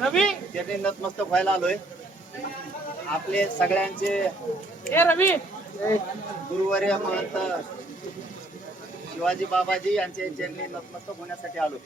रवी? त्याने नतमस्तक व्हायला आलोय. आपले सगळ्यांचे ए रवी! गुरुवर्य महंत शिवाजी बाबाजी यांचे चरणी नतमस्तक होण्यासाठी आलो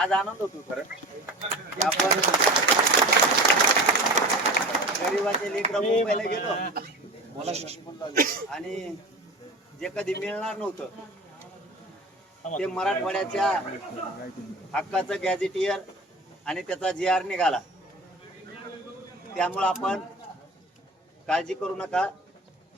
आज आनंद होतो खरं. की आपण गरीबाचे लेकर मुंबईला गेलो. आणि जे कधी मिळणार नव्हतं ते मराठवाड्याच्या हक्काचं गॅझेटियर आणि त्याचा जी आर निघाला. त्यामुळं आपण काळजी करू नका.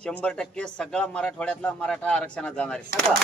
शंभर टक्के सगळा मराठवाड्यातला मराठा आरक्षणात जाणार आहे. सगळा.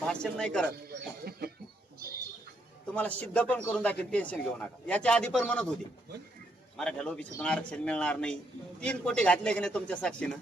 भाषण नाही करत. तुम्हाला सिद्ध पण करून दाखवेल टेन्शन घेऊ नका. याच्या आधी पण म्हणत होती. मराठ्याला ओबीसीतून आरक्षण मिळणार नाही. तीन कोटी घातले की नाही तुमच्या साक्षीनं?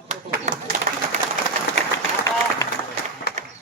आता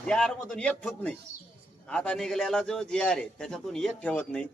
जे आर मधून एक फूट नाही. आता निघालेला जो जे आर आहे त्याच्यातून एक ठेवत नाही.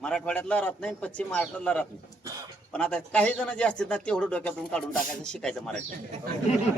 मराठवाड्यातला राहत नाही पश्चिम महाराष्ट्रातला राहत नाही पण आता काही जण जे असतील ना तेवढं डोक्यातून काढून टाकायचं शिकायचं मराठी.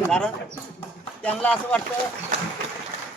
कारण त्यांना असं वाटतं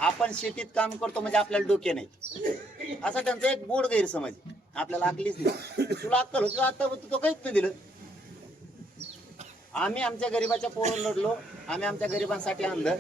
आपण शेतीत काम करतो म्हणजे आपल्याला डोके नाही असा त्यांचा एक बोर्ड गैरसमज आपल्याला अकलीच नाही. तुला अक्कल होती आता तो काहीच नाही दिलं. आम्ही आमच्या गरीबाच्या पोरं लढलो आम्ही आमच्या गरिबांसाठी आणलं.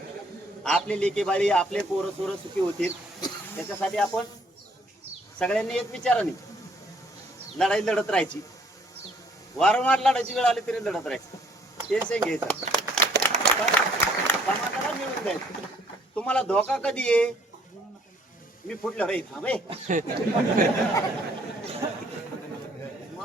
आपली लेकी बाळी आपले पोरं सोरं सुखी होतील. त्याच्यासाठी आपण सगळ्यांनी एक विचाराने लढाई लढत राहायची. वारंवार लढायची वेळ आली तरी लढत राहायची. टेन्शन घ्यायचं. समाजाला मिळून द्यायचं. तुम्हाला धोका कधी आहे? मी फुटलं रे थांबे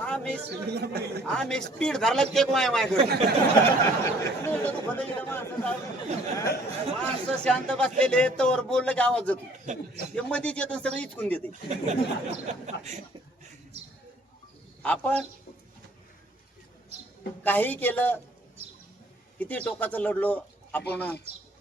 आम्ही मी स्पीड धरलं ते माय माय माणसं शांत बसलेले तर बोललं की आवाज जातो. ते मध्येच येतं सगळं इचकून देते. आपण काही केलं किती टोकाचं लढलो आपण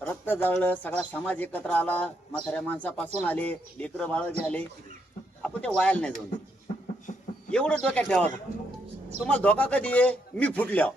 रक्त जाळलं सगळा समाज एकत्र आला म्हाताऱ्या माणसापासून आले लेकर बाळ जे आले आपण ते वायाला नाही जाऊन एवढं डोक्यात ठेवा तुम्हाला धोका कधी आहे? मी फुटल्या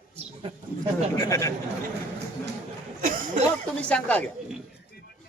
मग तुम्ही शंका घ्या.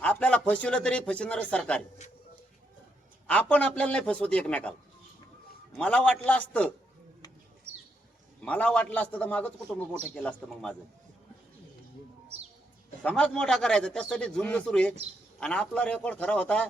आपल्याला फसवलं तरी फसवणार सरकार आपण आपल्याला नाही फसवत एकमेकाला. मला वाटलं असतं मला वाटलं असतं तर मागच कुटुंब मोठं केलं असतं मग माझं. समाज मोठा करायचा त्यासाठी झुंज सुरू आहे. आणि आपला रेकॉर्ड खरा होता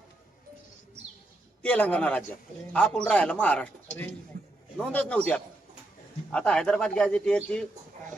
तेलंगणा राज्यात. आपण राहायला महाराष्ट्र. नोंदच नव्हती आपण. आता हैदराबाद गॅझेटियरची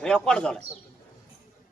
रेकॉर्ड झालाय.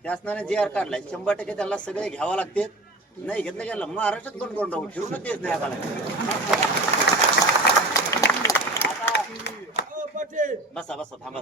शासनाने जे आर काढलाय. शंभर टक्के त्यांना सगळे घ्यावं लागते नाही घेतलं गेलं. महाराष्ट्रात कोण कोण राहू? ठेवूनच देत नाही आम्हाला. बसा बसा थांबा.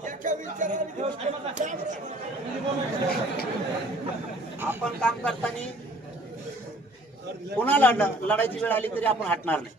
आपण काम करताना पुन्हा लढ लढायची वेळ आली तरी आपण हटणार नाही.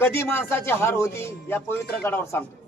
कधी माणसाची हार होती या पवित्र गडावर सांगतो.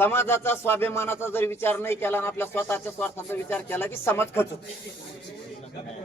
समाजाचा स्वाभिमानाचा जर विचार नाही केला आणि आपल्या स्वतःच्या स्वार्थाचा विचार केला की समाज खचतो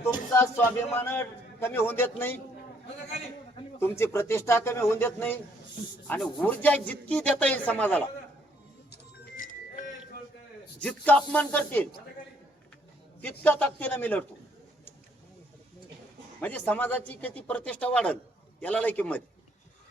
तुमचा स्वाभिमान कमी होऊन देत नाही. तुमची प्रतिष्ठा कमी होऊन देत नाही. आणि ऊर्जा जितकी देता येईल समाजाला जितका अपमान करतील तितका ताकदीनं मी लढतो. म्हणजे समाजाची किती प्रतिष्ठा वाढल याला लय किंमत.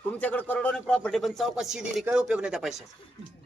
तुमच्याकडे करोडोने प्रॉपर्टी पण चौकशी दिली काय उपयोग नाही त्या पैशाचा.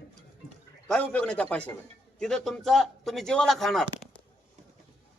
काय उपयोग नाही त्या पैशाचा तिथं तुमचा तुम्ही जेवाला खाणार.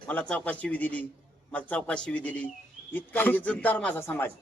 मला चौकात शिवी दिली मला चौकात शिवी दिली. इतका इज्जतदार माझा समाज.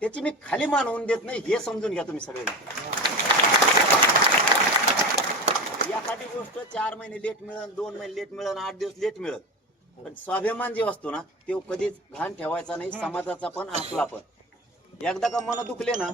त्याची मी खाली मान होऊन देत नाही हे समजून घ्या तुम्ही सगळे एखादी गोष्ट चार महिने लेट मिळेल दोन महिने लेट मिळेल आठ दिवस लेट मिळेल पण स्वाभिमान जे असतो ना तो कधीच घाण ठेवायचा नाही समाजाचा पण आपला पण. एकदा का मन दुखले ना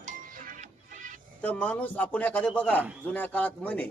तर माणूस आपण एखादे बघा जुन्या काळात म्हणे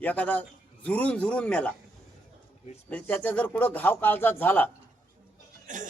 एखादा झुरून झुरून मेला. म्हणजे त्याचा जर कुठं घाव काळजात झाला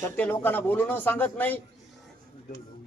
तर ते लोकांना बोलून सांगत नाही.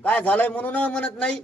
काय झालंय म्हणून म्हणत नाही.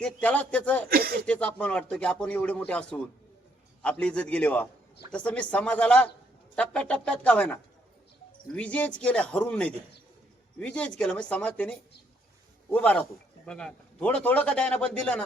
ते त्यालाच त्याचं प्रतिष्ठेचा अपमान वाटतो की आपण एवढे मोठे असून आपली इज्जत गेली वा. तसं मी समाजाला टप्प्यात टप्प्यात का व्हायना विजयच केले हरू नाही दिले. विजयच केलं. म्हणजे समाज त्याने उभा राहतो. थोडं थोडं का द्यायना पण दिलं ना?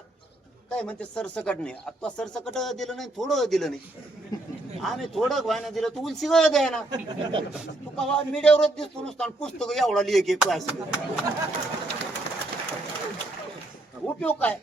काय म्हणते सरसकट नाही. आता सरसकट दिलं नाही थोडं दिलं नाही. आम्ही थोडं व्हायना दिलं तू उलसी गळ द्यायना तू कवा मीडियावरच दिसतो नुसतं पुस्तक एवढा लिहि की काय उपयोग काय?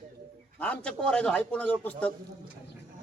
आमच्या पोरायचं हाय कोणाजवळ पुस्तक?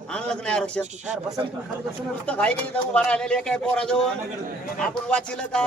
आणलं का नाही आरक्षण? पुस्तक आहे की इथं? उभा राहिलेले काय पोराजवळ? आपण वाचिलं का?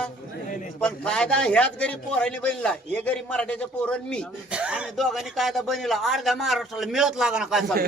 पण कायदा ह्याच गरीब पोरांनी बनला. हे गरीब मराठ्याच्या पोरण मी. आणि दोघांनी कायदा बनला अर्ध्या महाराष्ट्राला मिळत लागणार काय चालू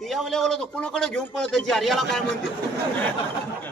ते यावले कुणाकडे घेऊन पळत यार याला काय म्हणते?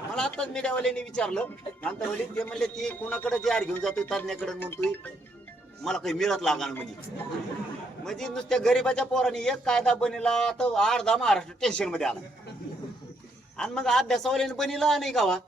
मला आताच मीडियावाल्यांनी विचारलं. नंतर ते म्हणले ती कुणाकडे जार घेऊन जातोय तज्ञाकडे म्हणतोय मला काही मिळत लागणार म्हणजे म्हणजे नुसत्या गरीबाच्या पोरांनी एक कायदा बनिला तर अर्धा महाराष्ट्र टेन्शनमध्ये आला. आणि मग अभ्यासावाल्याने बनिला नाही गावा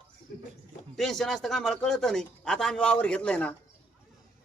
टेन्शन असतं का आम्हाला कळत नाही. आता आम्ही वावर घेतलाय ना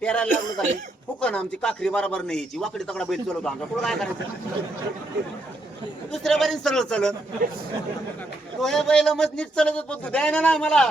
पेरायला लागलो का फुकन आमची काखरी बरोबर नाही यायची. वाकडी तकडा बैल चलवतो आमचा. पुढे काय करायचं? दुसऱ्या बारीन सरळ चलत तो हे बैल मग नीट चलत पण तू द्याय ना आम्हाला मला.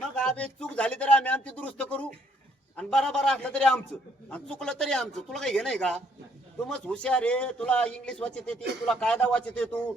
मग आम्ही चूक झाली तर आम्ही आमची दुरुस्त करू. आणि बराबर असलं तरी आमचं. आणि चुकलं तरी आमचं. तुला काही घेणं नाही का? तू मग हुशार आहे तुला इंग्लिश वाचत येते तुला कायदा वाचत तू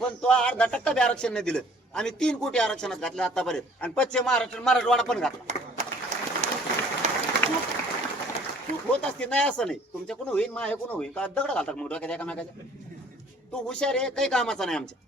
पण तो अर्धा टक्का बी आरक्षण नाही दिलं. आम्ही तीन कोटी आरक्षणात घातलं आतापर्यंत. आणि पश्चिम महाराष्ट्र मराठवाडा पण घातला. चूक- होत असते नाही असं नाही. तुमच्याकडून होईल कोण होईल का दगड घालतात मग डोक्यात एकामेकाच्या? तू हुशार आहे काही कामाचा नाही आमच्या.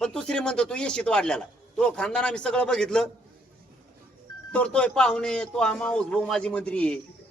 पण तू श्रीमंत तू येशीत वाढलेला तो खानदान आम्ही सगळं बघितलं. तर तोय पाहुणे तो आम्हा भाऊ माझी मंत्री आहे.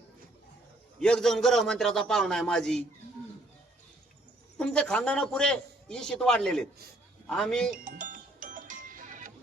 एक जण गृहमंत्र्याचा पाहुणा आहे माझी तुमचे खानदान पुरे इशीत वाढलेले. आम्ही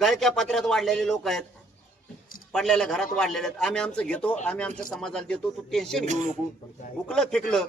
गळक्या पात्र्यात वाढलेले लोक आहेत. पडलेल्या घरात वाढलेले आहेत. आम्ही आमचं घेतो आम्ही आमच्या समाजाला देतो. तू टेन्शन घेऊ नको. उकलं फेकलं.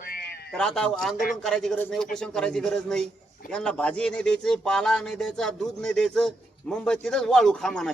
तर आता आंदोलन करायची गरज नाही उपोषण करायची गरज नाही. यांना भाजी नाही द्यायचं पाला नाही द्यायचा दूध नाही द्यायचं. मुंबईत तिथंच वाळू खा म्हणा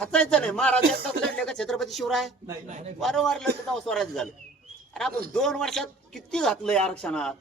खचायचं नाही. महाराज एकदाच लढले का छत्रपती शिवराय? वारंवार लढले तेव्हा स्वराज्य झालं. अरे आपण दोन वर्षात किती घातलंय आरक्षणात?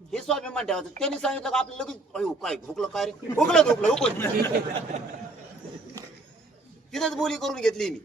हे स्वाभिमान ठेवायचं. त्यांनी सांगितलं का आपलं लगेच अयो काय भुकलं काय रे? भुकलं धुकलं हुकलं तिथंच बोली करून घेतली मी.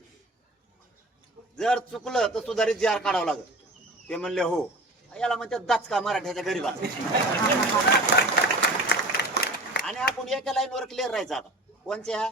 जर चुकलं तर सुधारित जार काढावं लागत ते म्हणले हो. याला म्हणतात दाचका मराठ्याच्या गरीबा आणि आपण एका लाईनवर क्लिअर राहायचं आता. कोणत्या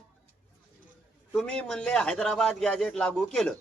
तुम्ही म्हणले हैदराबाद गॅजेट लागू केलं.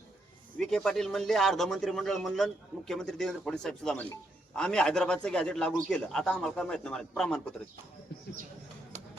विखे पाटील म्हणले अर्ध मंत्रिमंडळ म्हणलं मुख्यमंत्री देवेंद्र फडणवीस साहेब सुद्धा म्हणले. आम्ही हैदराबादचं गॅजेट लागू केलं. आता आम्हाला काय माहीत नाही मला प्रमाणपत्र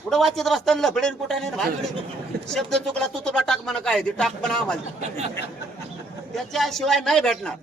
कुठं वाचत बसताना लफडेन कुठे शब्द चुकला तू तुला टाक म्हणा काय ते टाक म्हणा आम्हाला. त्याच्याशिवाय नाही भेटणार.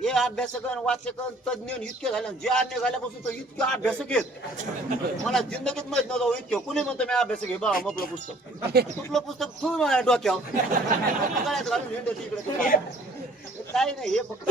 हे अभ्यासक वाचक तज्ञ इतके झाले. जे अन्य झाल्यापासून तर इतके अभ्यासक आहेत. मला जिंदगीत माहीत नव्हतं हो, इतके कुणी म्हणतो मी अभ्यासक आहे? बा मगलं पुस्तक. कुठलं पुस्तक? तू माझ्या डोक्यावर. घालून इकडे काही नाही हे फक्त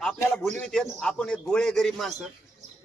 आपल्याला भुलवीत येत आपण एक गोळे गरीब माणसं.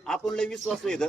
आपण लय विश्वास येत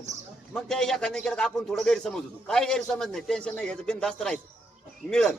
मग त्या एखाद्या केलं का आपण थोडं गैरसमज होतो. काय गैरसमज नाही. टेन्शन नाही. घ्यायचं बिनधास्त राहायचं. मिळल.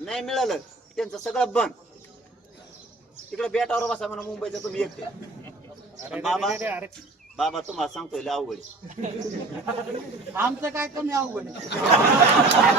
नाही मिळालं त्यांचं सगळं बंद. तिकडे बेटावर बसा म्हणा मुंबईचं तुम्ही एकटे बाबा बाबा तुम्हाला सांगतोय लय अवघड आहे. आमचं काय कमी अवघड आहे.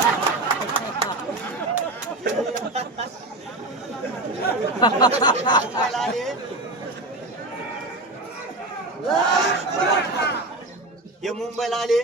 हे मुंबईला आले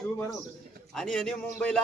आणि यांनी मुंबईला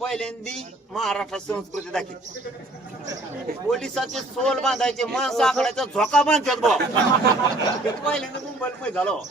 पहिल्यांदी महाराष्ट्र संस्कृती दाखवली पोलिसाचे सोल बांधायचे माणसं आकडायचा झोका बांधतात बा पहिल्यांदा मुंबईला माहीत झालं.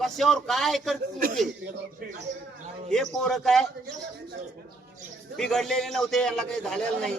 कशावर काय करते हे पोरं काय? बिघडलेले नव्हते यांना काही झालेलं नाही.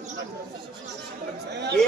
हे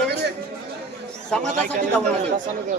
समाजासाठी धावून आले.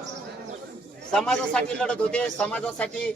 समाजासाठी लढत होते समाजासाठी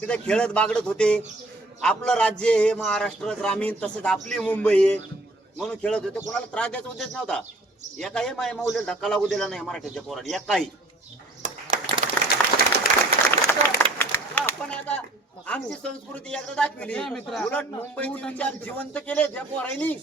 तिथे खेळत बागडत होते. आपलं राज्य हे महाराष्ट्र ग्रामीण तसंच आपली मुंबई आहे म्हणून खेळत होते. कोणाला त्रास द्यायचा उद्देश नव्हता. एकाही माय माऊली धक्का लागू दिला नाही मराठीच्या पोराने. एकाही हा, पण आता आमची संस्कृती एकदा दाखविली. उलट मुंबईचे विचार जिवंत केले त्या पोरांनी.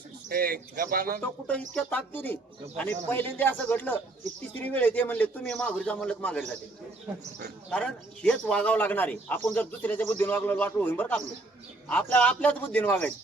तो कुठं इतक्या ताकदीने आणि पहिल्यांदा असं घडलं की तिसरी वेळ आहे ते म्हणले तुम्ही माघारी जा म्हणलं माघारी जाते. कारण हेच वागावं लागणार आहे. आपण जर दुसऱ्याच्या बुद्धीने वागलो वाटलं होईल बरं का आपलं. आपल्या आपल्याच बुद्धीने वागायचं.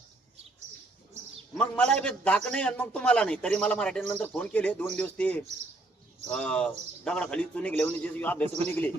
मग मला धाक नाही आणि मग तुम्हाला नाही. तरी मला मराठ्यांनंतर फोन केले. दोन दिवस ते दगडाखाली तू निघले म्हणे अभ्यास निघले.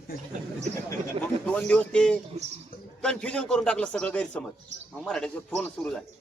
दोन दिवस ते कन्फ्युजन करून टाकलं सगळं गैरसमज. मग मराठ्याचे फोन सुरू झाले.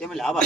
ते म्हणले आबा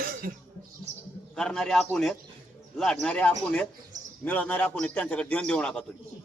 करणारे आपण आहेत लाडणारे आपण आहेत मिळवणारे आपण आहेत त्यांच्याकडे देऊन देऊ नका तुम्ही.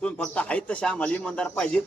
तुम्ही फक्त आहेत तसे आम्हाला इमानदार पाहिजेत.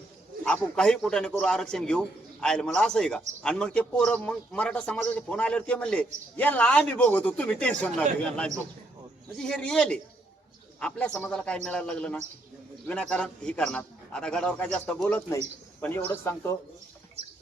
आपण काही कुठाने करू आरक्षण घेऊ. आयल मला असं आहे का? आणि मग ते पोरं मग मराठा समाजाचे फोन आल्यावर ते म्हणले यांना आम्ही बघतो तुम्ही टेन्शन नका यांना बघतो. म्हणजे हे रिअल आहे. आपल्या समाजाला काय मिळायला लागलं ना? विनाकारण ही करणार. आता गडावर काय जास्त बोलत नाही पण एवढंच सांगतो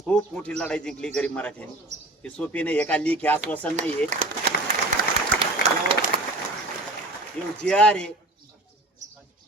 खूप मोठी लढाई जिंकली गरीब मराठ्यांनी. ती सोपी नाही एका काय हे आश्वासन नाही आहे जी आर आहे.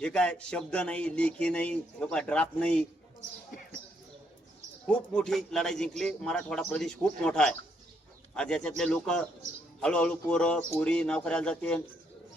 हे काय शब्द नाही लेखी नाही हे काय ड्राफ्ट नाही. खूप मोठी लढाई जिंकली. मराठवाडा प्रदेश खूप मोठा आहे. आज याच्यातले लोक हळूहळू पोरं पोरी नोकऱ्याला जाते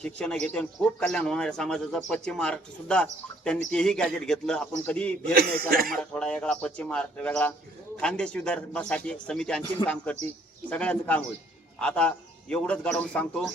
शिक्षण घेते आणि खूप कल्याण होणाऱ्या समाजाचं. पश्चिम महाराष्ट्र सुद्धा त्यांनी तेही गॅजेट घेतलं. आपण कधी भेट नाही केला मराठवाडा वेगळा पश्चिम महाराष्ट्र वेगळा. खानदेश विदर्भासाठी समिती आणखीन काम करते. सगळ्याचं काम होईल. आता एवढंच घडवून सांगतो.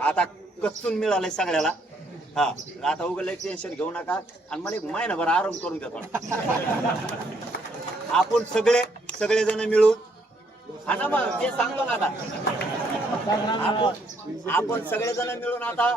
आता कच्चून मिळालंय सगळ्याला. हा. आता उघडलं टेन्शन घेऊ नका. आणि मला एक महिनाभर आराम करून घेतो आपण सगळे सगळे जण मिळून. हा ना मग ते सांगतो ना आता. आपण आपण सगळेजण मिळून आता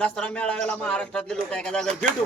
दसरा मेळाव्याला महाराष्ट्रातले लोक एका जागेवर भेटू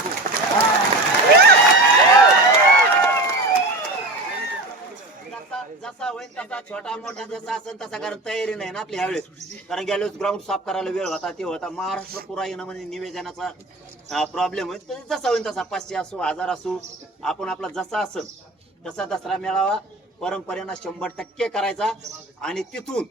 जसा जसा होईल तसा छोटा मोठा जसा असेल तसा कारण तयारी नाही ना आपली ह्यावेळेस. कारण गेल्यावेळेस ग्राउंड साफ करायला वेळ होता ते होता. महाराष्ट्र पुरा येणं म्हणजे निवेदनाचा प्रॉब्लेम होईल जसा होईल तसा पाचशे असो हजार असो आपण आपला जसा असेल तसा दसरा मेळावा परंपरेनं शंभर टक्के करायचा. आणि तिथून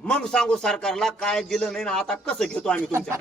मग सांगू सरकारला काय दिलं नाही ना आता कसं घेतो आम्ही तुमच्या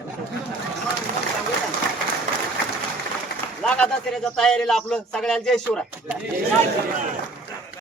लागा दसऱ्याच्या तयारीला आपलं सगळ्याला जय शिवराय.